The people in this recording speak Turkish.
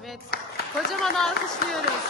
Evet, kocaman alkışlıyoruz.